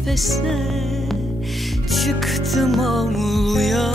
nefesle çıktım avluya.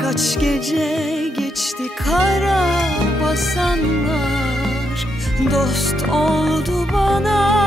Kaç gece geçti kara basanlar. Dost oldu bana.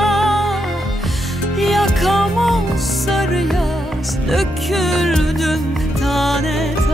Yakamam sarı yaz Döküldün tane tane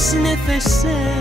nefes nefese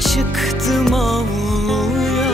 çıktım avluya.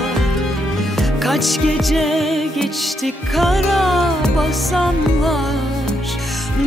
Kaç gece geçti kara basanlar.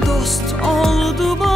Dost oldu bana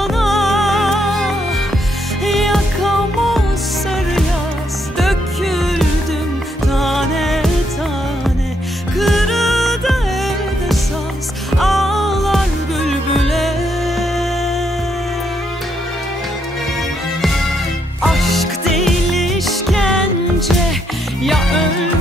turn